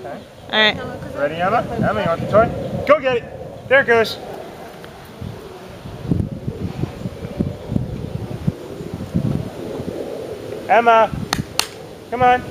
Okay. Alright. Ready, Emma? Emma, you want the toy? Go get it. There it goes. Emma, come on.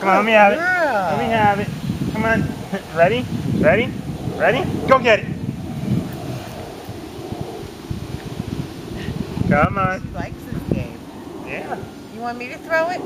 Come on, let me have it. Let me have it. Come on. Ready? Ready? Ready? Go get it. Come She on. likes this game. Yeah. You want me to throw it?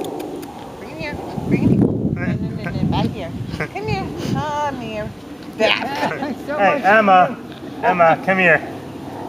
Bring it here. Bring it here. Back here. Come here. Come here. Back. Hey, Emma. Emma, come here.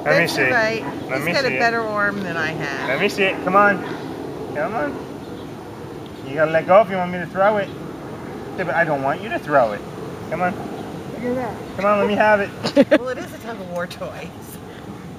Let me That's see. Right. Let He's me got see a it. better arm than I have. Let me see it. Come on. Come on. You gotta let go if you want me to throw it. Yeah, but I don't want you to throw it. Come on. Look at that. Come on, let me have it. well, it is a tug of war toy.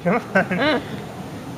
Come on.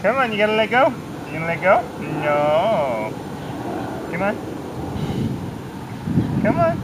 Come on, you gotta let go. You gonna let go? No. Come on. Come on.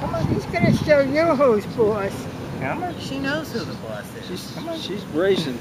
Come on. She's gonna show you who's boss. Come on. She knows who the boss is. She's, Come on. she's racing.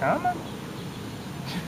Come on.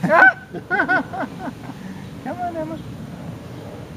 Come on, Emma.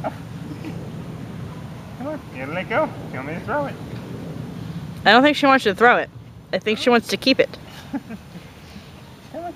Oh. Come on. You gotta let go. You want me to throw it? I don't think she wants you to throw it. I think she wants to keep it. Come on.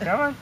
Come on.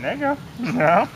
There you go. No.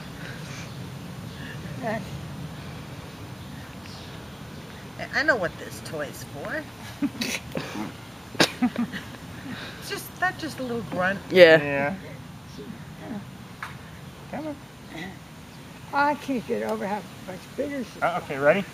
I know what this toy's for. it's just that just a little grunt. Yeah. Yeah. Come on. I can't get over how much bitter she Oh, okay, ready?